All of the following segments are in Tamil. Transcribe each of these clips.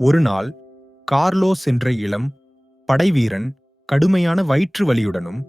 ஒருநாள் கார்லோஸ் என்ற இளம் படைவீரன் கடுமையான வயிற்று வலியுடனும்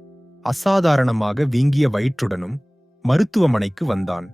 அசாதாரணமாக வீங்கிய வயிற்றுடனும் மருத்துவமனைக்கு வந்தான்.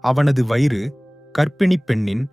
அவனது வயிறு கர்ப்பிணிப் பெண்ணின்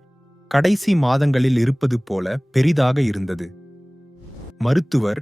கடைசி மாதங்களில் இருப்பது போல பெரிதாக இருந்தது. மருத்துவர்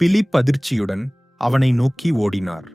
பிலிப் அதிர்ச்சியுடன் அவனை நோக்கி ஓடினார்.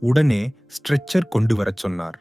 உடனே ஸ்ட்ரெச்சர் கொண்டு வரச் சொன்னார்.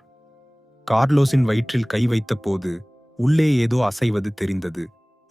கார்லோஸின் வயிற்றில் கை வைத்தபோது உள்ளே ஏதோ அசைவது தெரிந்தது.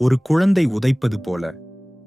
ஒரு குழந்தை உதைப்பது போல.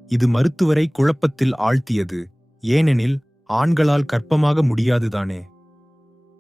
இது மருத்துவரை குழப்பத்தில் ஆழ்த்தியது. ஏனெனில் ஆண்களால் கற்பமாக முடியாதுதானே.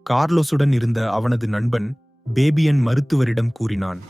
கார்லோஸுடன் இருந்த அவனது நண்பன் பேபியன் மருத்துவரிடம் கூறினான்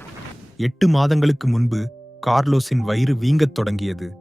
எட்டு மாதங்களுக்கு முன்பு கார்லோஸின் வயிறு வீங்கத் தொடங்கியது.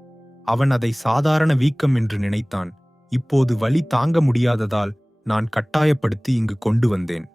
அவன் அதை சாதாரண வீக்கம் என்று நினைத்தான். இப்போது வலி தாங்க முடியாததால் நான் கட்டாயப்படுத்தி இங்கு கொண்டு வந்தேன்.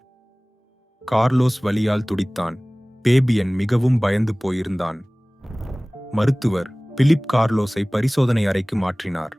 கார்லோஸ் வலியால் துடித்தான். பேபியன் மிகவும் பயந்து போயிருந்தான். மருத்துவர் பிலிப் கார்லோஸை பரிசோதனை அறைக்கு மாற்றினார்.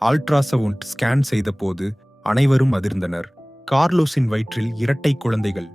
அல்ட்ராசவுண்ட் ஸ்கேன் செய்தபோது அனைவரும் அதிர்ந்தனர். கார்லோஸின் வயிற்றில் இரட்டை குழந்தைகள்.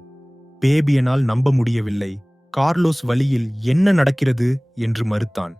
பேபியனால் நம்ப முடியவில்லை. கார்லோஸ் வழியில் என்ன நடக்கிறது? என்று மறுத்தான்.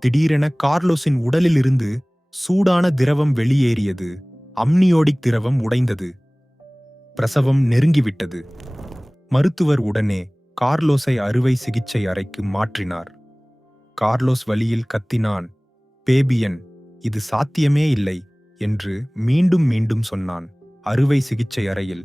திடீரென கார்லோஸின் உடலிலிருந்து சூடான திரவம் வெளியேறியது. அம்னியோடிக் திரவம் உடைந்தது. பிரசவம் நெருங்கிவிட்டது. மருத்துவர் உடனே கார்லோஸை அறுவை சிகிச்சை அறைக்கு மாற்றினார். கார்லோஸ் வழியில் கத்தினான் பேபியன் இது சாத்தியமே இல்லை என்று மீண்டும் மீண்டும் சொன்னான் அறுவை சிகிச்சை அறையில்.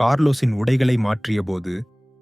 கார்லோஸின் உடைகளை மாற்றியபோது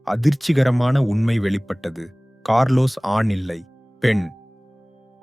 அதிர்ச்சிகரமான உண்மை வெளிப்பட்டது கார்லோஸ் ஆண் இல்லை பெண்.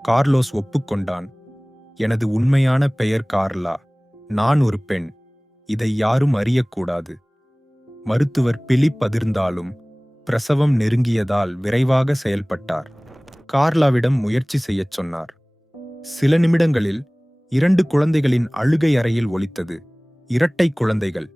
கார்லோஸ் ஒப்புக்கொண்டான் எனது உண்மையான பெயர் கார்லா நான் ஒரு பெண் இதை யாரும் அறியக்கூடாது. மருத்துவர் பிலிப் அதிர்ந்தாலும் பிரசவம் நெருங்கியதால் விரைவாக செயல்பட்டார். கார்லாவிடம் முயற்சி செய்யச் சொன்னார். சில நிமிடங்களில் இரண்டு குழந்தைகளின் அழுகை அறையில் ஒலித்தது. இரட்டை குழந்தைகள்.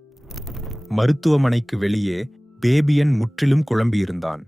மருத்துவமனைக்கு வெளியே பேபியன் முற்றிலும் குழம்பியிருந்தான்.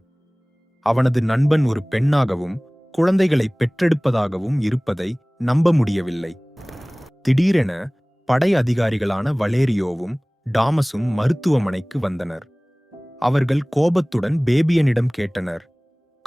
அவனது நண்பன் ஒரு பெண்ணாகவும் குழந்தைகளை பெற்றெடுப்பதாகவும் இருப்பதை நம்ப முடியவில்லை. திடீரென படை அதிகாரிகளான வலேரியோவும் டாமஸும் மருத்துவமனைக்கு வந்தனர். அவர்கள் கோபத்துடன் பேபியனிடம் கேட்டனர்.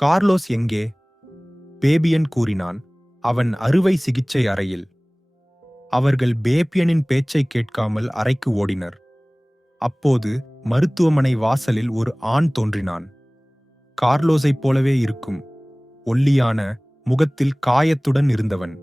கார்லோஸ் எங்கே? பேபியன் கூறினான் அவன் அறுவை சிகிச்சை அறையில். அவர்கள் பேபியனின் பேச்சை கேட்காமல் அறைக்கு ஓடினர். அப்போது மருத்துவமனை வாசலில் ஒரு ஆண் தோன்றினான். கார்லோஸைப் போலவே இருக்கும் ஒல்லியான முகத்தில் காயத்துடன் இருந்தவன்.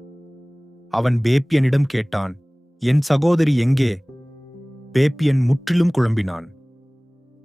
அவன் பேப்பியனிடம் கேட்டான் என் சகோதரி எங்கே? பேப்பியன் முற்றிலும் குழம்பினான்.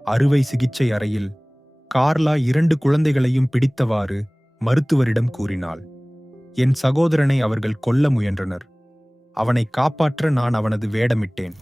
அறுவை சிகிச்சை அறையில் கார்லா இரண்டு குழந்தைகளையும் பிடித்தவாறு மருத்துவரிடம் கூறினாள் என் சகோதரனை அவர்கள் கொல்ல முயன்றனர். அவனை காப்பாற்ற நான் அவனது வேடமிட்டேன்.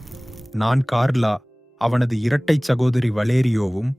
நான் கார்லா அவனது இரட்டை சகோதரி வலேரியோவும்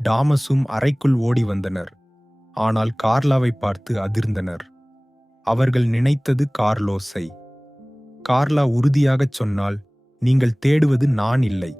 டாமஸும் அறைக்குள் ஓடி வந்தனர். ஆனால் கார்லாவை பார்த்து அதிர்ந்தனர். அவர்கள் நினைத்தது கார்லோஸை. கார்லா உறுதியாகச் சொன்னால் நீங்கள் தேடுவது நான் இல்லை.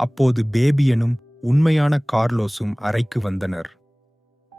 அப்போது பேபியனும் உண்மையான கார்லோஸும் அறைக்கு வந்தனர்.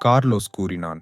கார்லோஸ் கூறினான்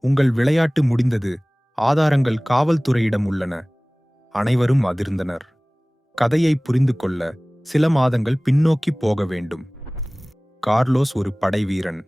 உங்கள் விளையாட்டு முடிந்தது. ஆதாரங்கள் காவல்துறையிடம் உள்ளன. அனைவரும் அதிர்ந்தனர். கதையை புரிந்து கொள்ள சில மாதங்கள் பின்னோக்கி போக வேண்டும். கார்லோஸ் ஒரு படைவீரன்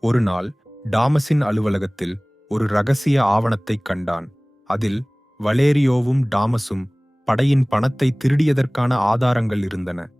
ஒரு நாள் டாமஸின் அலுவலகத்தில் ஒரு ரகசிய ஆவணத்தைக் கண்டான். அதில் வலேரியோவும் டாமஸும் படையின் பணத்தை திருடியதற்கான ஆதாரங்கள் இருந்தன.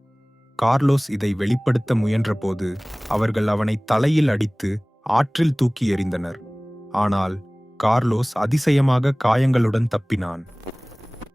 கார்லோஸ் இதை வெளிப்படுத்த முயன்றபோது அவர்கள் அவனை தலையில் அடித்து ஆற்றில் தூக்கி எறிந்தனர். ஆனால் கார்லோஸ் அதிசயமாக காயங்களுடன் தப்பினான்.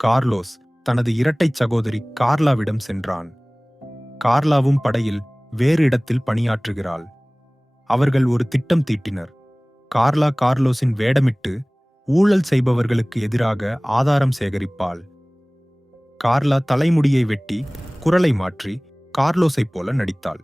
கார்லோஸ் தனது இரட்டை சகோதரி கார்லாவிடம் சென்றான். கார்லாவும் படையில் வேறு இடத்தில் பணியாற்றுகிறாள். அவர்கள் ஒரு திட்டம் தீட்டினர். கார்லா கார்லோஸின் வேடமிட்டு ஊழல் செய்பவர்களுக்கு எதிராக ஆதாரம் சேகரிப்பாள். கார்லா தலைமுடியை வெட்டி குரலை மாற்றி கார்லோஸைப் போல நடித்தாள்.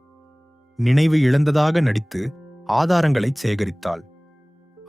நினைவு இழந்ததாக நடித்து ஆதாரங்களை சேகரித்தாள்.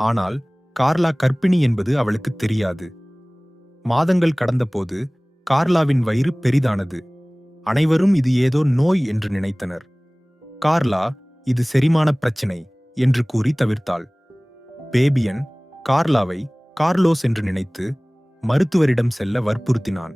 ஆனால் கார்லா கர்ப்பிணி என்பது அவளுக்கு தெரியாது. மாதங்கள் கடந்தபோது கார்லாவின் வயிறு பெரிதானது. அனைவரும் இது ஏதோ நோய் என்று நினைத்தனர். கார்லா இது செரிமான பிரச்சினை என்று கூறி தவிர்த்தாள். பேபியன் கார்லாவை கார்லோஸ் என்று நினைத்து மருத்துவரிடம் செல்ல வற்புறுத்தினான்.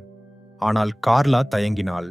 ஆனால் கார்லா தயங்கினாள்.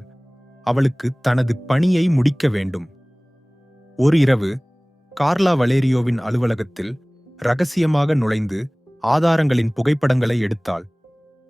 அவளுக்கு தனது பணியை முடிக்க வேண்டும். ஒரு இரவு கார்லா வலேரியோவின் அலுவலகத்தில் ரகசியமாக நுழைந்து ஆதாரங்களின் புகைப்படங்களை எடுத்தாள்.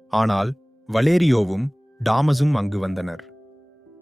ஆனால் வலேரியோவும் டாமஸும் அங்கு வந்தனர்.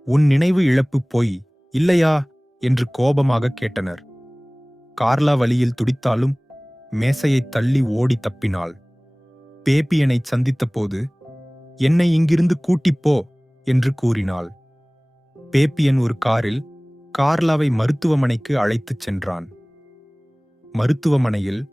உன் நினைவு இழப்பு பொய் இல்லையா? என்று கோபமாக கேட்டனர். கார்லா வழியில் துடித்தாலும் மேசையைத் தள்ளி ஓடி தப்பினாள். பேப்பியனை சந்தித்தபோது என்னை இங்கிருந்து கூட்டிப்போ என்று கூறினாள். பேப்பியன் ஒரு காரில் கார்லாவை மருத்துவமனைக்கு அழைத்துச் சென்றான். மருத்துவமனையில்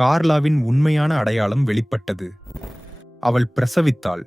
கார்லாவின் உண்மையான அடையாளம் வெளிப்பட்டது. அவள் பிரசவித்தாள்.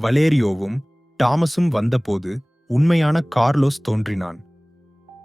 வலேரியோவும் டாமஸும் வந்தபோது உண்மையான கார்லோஸ் தோன்றினான்.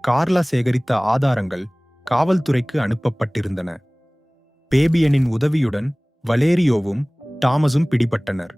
கார்லா சேகரித்த ஆதாரங்கள் காவல்துறைக்கு அனுப்பப்பட்டிருந்தன. பேபியனின் உதவியுடன் வலேரியோவும் டாமஸும் பிடிபட்டனர்.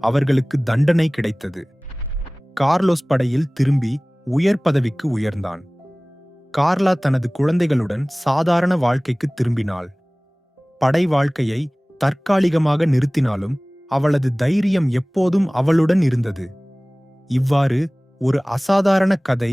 அவர்களுக்கு தண்டனை கிடைத்தது. கார்லோஸ் படையில் திரும்பி உயர் பதவிக்கு உயர்ந்தான். கார்லா தனது குழந்தைகளுடன் சாதாரண வாழ்க்கைக்கு திரும்பினாள். படை வாழ்க்கையை தற்காலிகமாக நிறுத்தினாலும் அவளது தைரியம் எப்போதும் அவளுடன் இருந்தது. இவ்வாறு ஒரு அசாதாரண கதை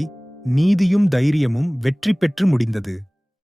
நீதியும் தைரியமும் வெற்றி பெற்று முடிந்தது.